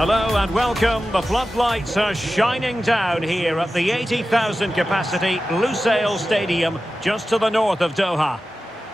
Hello and welcome. The floodlights are shining down here at the 80,000 capacity Lusail Stadium just to the north of Doha.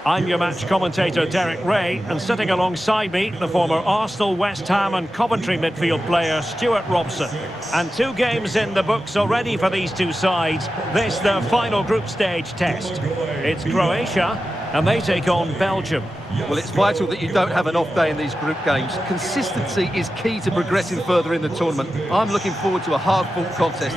I'm your match commentator Derek Ray and sitting alongside me the former Arsenal, West Ham and Coventry midfield player Stuart Robson. And two games in the books already for these two sides. This their final group stage test. It's Croatia and they take on Belgium. Well, it's vital that you don't have an off day in these group games. Consistency is key to progressing further in the tournament. I'm looking forward to a hard-fought contest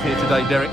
here today, Derek.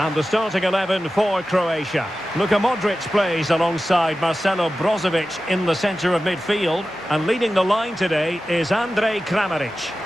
And the starting 11 for Croatia. Luka Modric plays alongside Marcelo Brozovic in the centre of midfield. And leading the line today is Andrej Kramaric.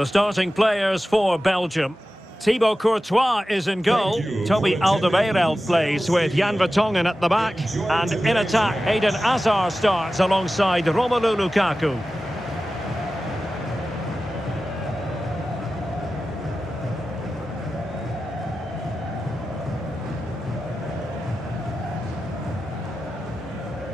The starting players for Belgium. Thibaut Courtois is in goal. Toby Alderweireld plays with Jan Vertonghen at the back. And in attack, Eden Hazard starts alongside Romelu Lukaku.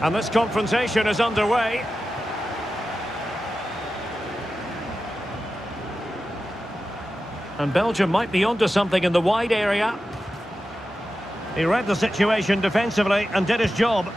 And this confrontation is underway. And Belgium might be onto something in the wide area. He read the situation defensively and did his job.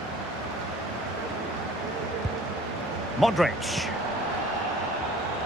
Modric.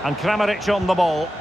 And Kramaric on the ball.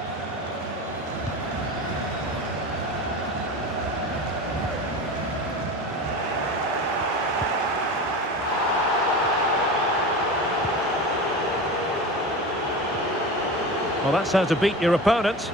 Well, that's how to beat your opponent.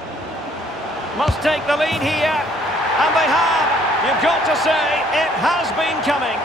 Must take the lead here. And they have. You've got to say, it has been coming.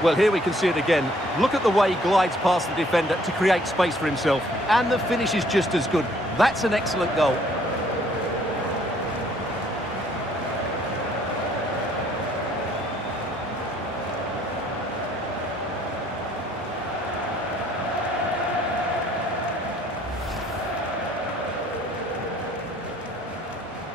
Well, here we can see it again. Look at the way he glides past the defender to create space for himself. And the finish is just as good. That's an excellent goal.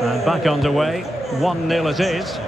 And back underway. 1-0 it is.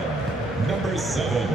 Number seven,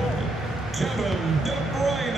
Kevin De Bruyne.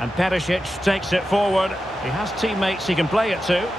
And Perisic takes it forward. He has teammates he can play it to.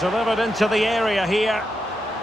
Delivered into the area here.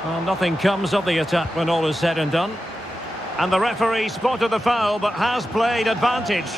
Well, nothing comes of the attack when all is said and done. And the referee spotted the foul, but has played advantage.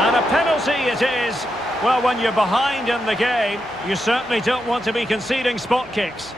And a penalty it is. Well, when you're behind in the game, you certainly don't want to be conceding spot kicks.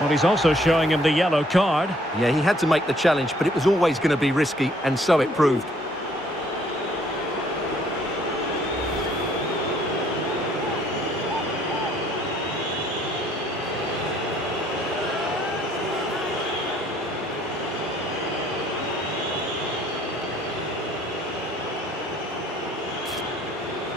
Well, he's also showing him the yellow card. Yeah, he had to make the challenge, but it was always going to be risky, and so it proved.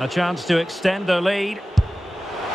A chance to extend their lead.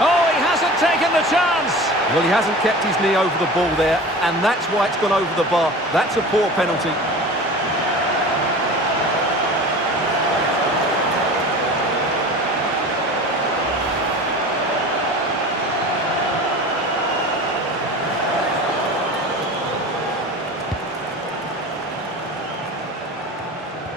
Oh, he hasn't taken the chance! Well, he hasn't kept his knee over the ball there, and that's why it's gone over the bar. That's a poor penalty.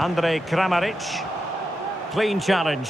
Andrej Kramaric. Clean challenge.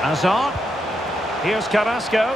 Hazard. Here's Carrasco.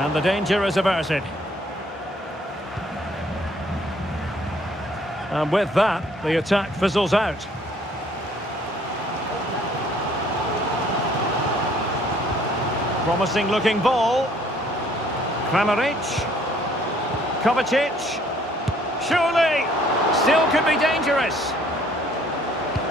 And the danger is averted. And with that, the attack fizzles out. Promising looking ball. Kramaric. Kovacic. Surely! Still could be dangerous.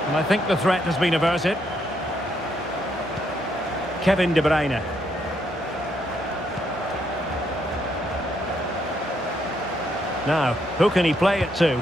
And I think the threat has been averted. Kevin De Bruyne. Now, who can he play it to?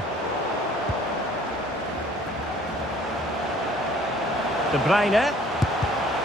De Bruyne.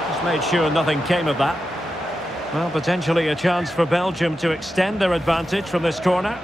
Just made sure nothing came of that. Well, potentially a chance for Belgium to extend their advantage from this corner.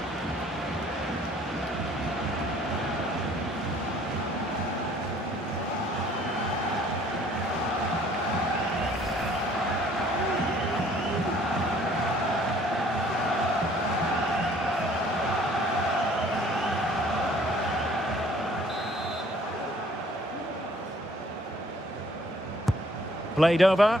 Played over.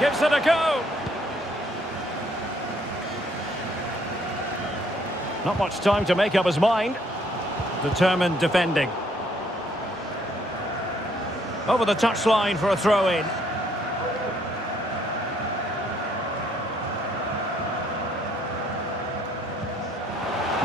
Gives it a go. Not much time to make up his mind. Determined defending. Over the touchline for a throw-in.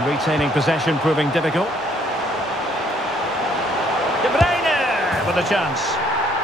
Retaining possession proving difficult. De A chance.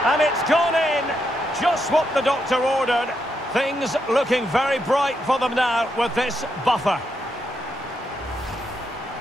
And it's gone in. Just what the doctor ordered. Things looking very bright for them now with this buffer.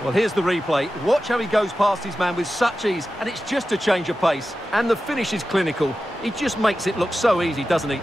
Well, here's the replay. Watch how he goes past his man with such ease, and it's just a change of pace. And the finish is clinical. He just makes it look so easy, doesn't he?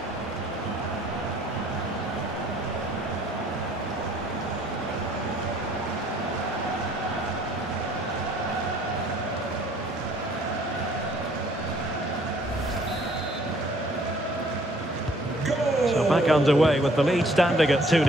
So back underway with the lead standing at 2-0.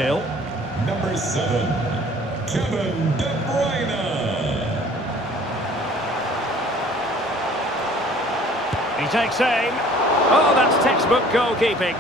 Number seven, Kevin De Bruyne. He takes aim. Oh, that's textbook goalkeeping.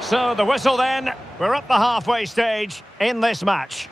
So the whistle then. We're at the halfway stage in this match.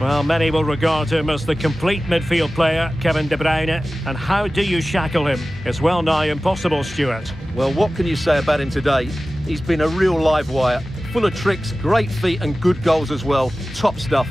Well, many will regard him as the complete midfield player, Kevin De Bruyne. And how do you shackle him? It's well nigh impossible, Stuart. Well, what can you say about him today? He's been a real live wire. Full of tricks, great feet and good goals as well. Top stuff.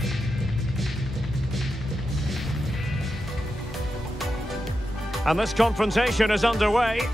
And this confrontation is underway.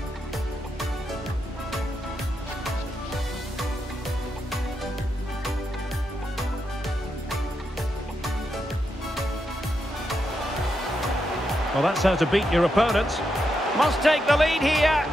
That's how to beat your opponent. Must take the lead here.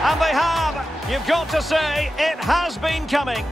And they have. You've got to say, it has been coming.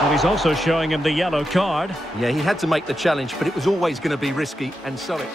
Well, he's also showing him the yellow card. Yeah, he had to make the challenge, but it was always going to be risky, and so it.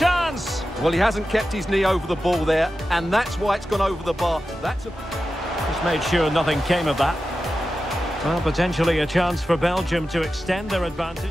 Chance. Well, he hasn't kept his knee over the ball there, and that's why it's gone over the bar. That's a... Just made sure nothing came of that. Well, potentially a chance for Belgium to extend their advantage.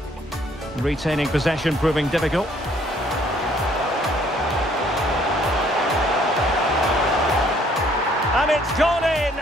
Retaining possession proving difficult. And it's gone in.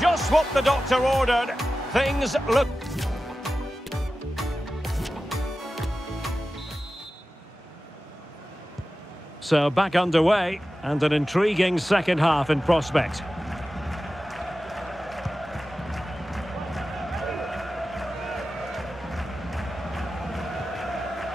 Just what the doctor ordered. Things look... So back underway and an intriguing second half in prospect.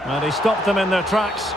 And he stopped them in their tracks.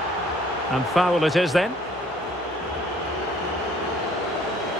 And foul it is then.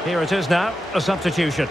Here it is now, a substitution.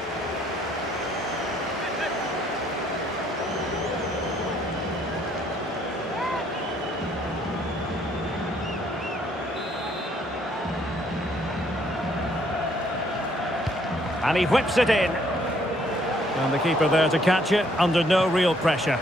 And he whips it in. And the keeper there to catch it under no real pressure.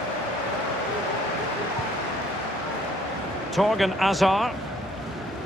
Thorgan Hazard.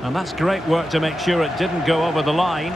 And that's great work to make sure it didn't go over the line.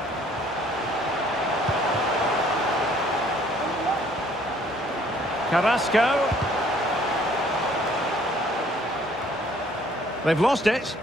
Carrasco. They've lost it.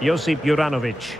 Josip Juranovic.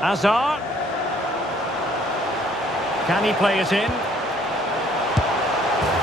Hazard. Can he play it in?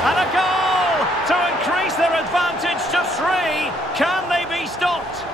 And a goal to increase their advantage to three. Can they be stopped?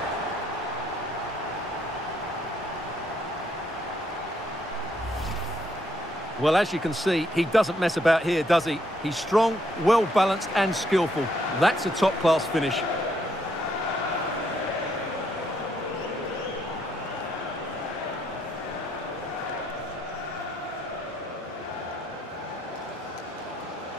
Well, as you can see, he doesn't mess about here, does he? He's strong, well-balanced and skillful. That's a top-class finish.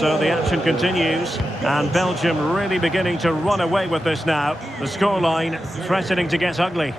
So the action continues, and Belgium really beginning to run away with this now. The scoreline threatening to get ugly.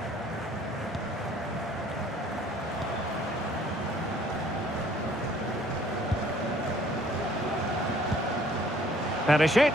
Perisic.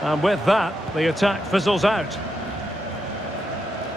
And with that, the attack fizzles out.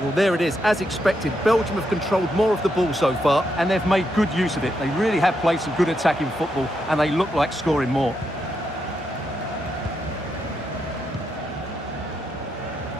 Well, there it is. As expected, Belgium have controlled more of the ball so far, and they've made good use of it. They really have played some good attacking football, and they look like scoring more.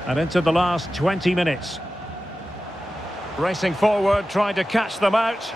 And into the last 20 minutes. Racing forward, trying to catch them out.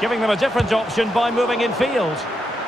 Giving them a different option by moving in field.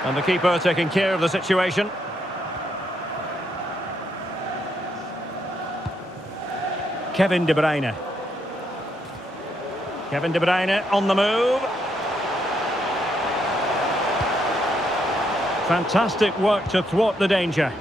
And the keeper taking care of the situation. Kevin De Bruyne. Kevin De Bruyne on the move. Fantastic work to thwart the danger.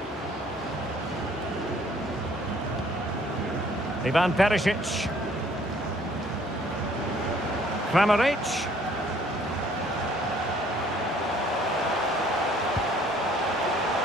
Ivan Perisic. Kramaric.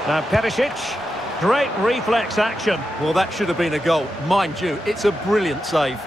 Now Perisic. Great reflex action. Well, that should have been a goal. Mind you, it's a brilliant save.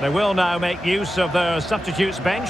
They will now make use of the substitutes bench.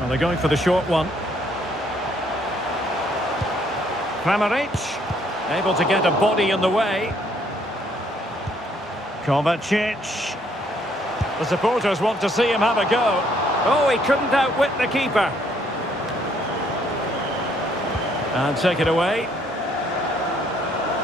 Well, they're going for the short one. Kramaric, able to get a body in the way. Kovacic. The supporters want to see him have a go. Oh, he couldn't outwit the keeper. And take it away.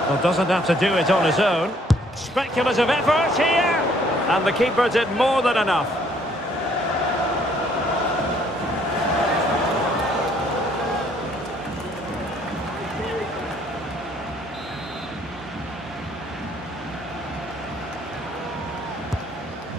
Well, doesn't have to do it on his own. Speculative effort here. And the keeper did more than enough.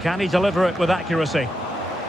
Can he deliver it with accuracy?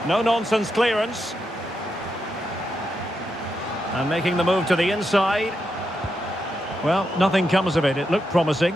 No nonsense clearance. And making the move to the inside. Well, nothing comes of it. It looked promising.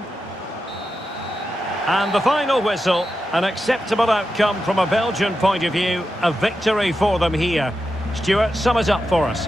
And the final whistle, an acceptable outcome from a Belgian point of view, a victory for them here. Stuart, sum it up for us.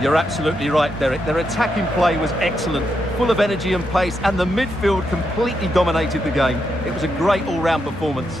You're absolutely right, Derek. Their attacking play was excellent, full of energy and pace, and the midfield completely dominated the game. It was a great all-round performance.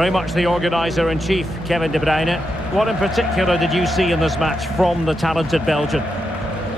Very much the organiser-in-chief, Kevin De Bruyne. What in particular did you see in this match from the talented Belgian?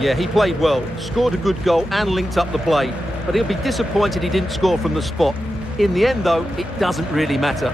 Yeah, he played well, scored a good goal and linked up the play. But he'll be disappointed he didn't score from the spot. In the end, though, it doesn't really matter.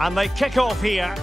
And they kick off here.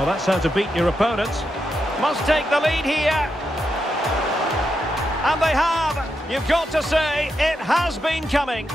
Well, that's how to beat your opponents. Must take the lead here. And they have. You've got to say, it has been coming.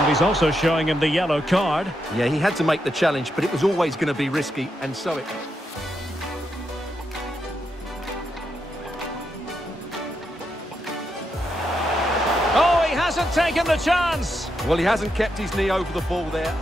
And he's also showing him the yellow card. Yeah, he had to make the challenge, but it was always going to be risky, and so it... the chance. Well, he hasn't kept his knee over the ball there.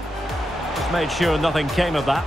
Just made sure nothing came of that.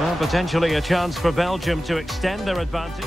Well, potentially a chance for Belgium to extend their advantage.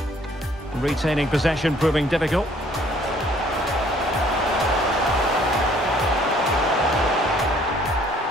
Retaining possession proving difficult.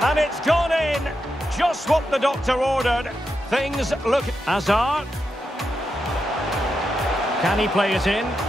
And it's gone in. Just what the doctor ordered. Things look... Hazard. Can he play it in?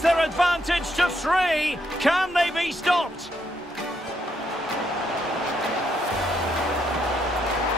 Their advantage to three. Can they be stopped?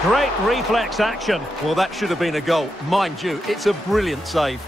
Great reflex action. Well, that should have been a goal. Mind you, it's a brilliant save.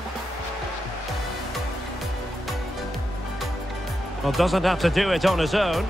Well, doesn't have to do it on his own.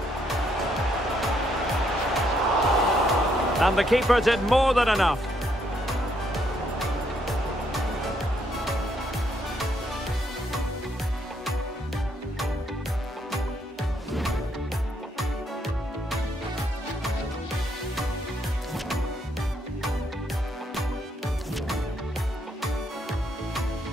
And the keeper did more than enough.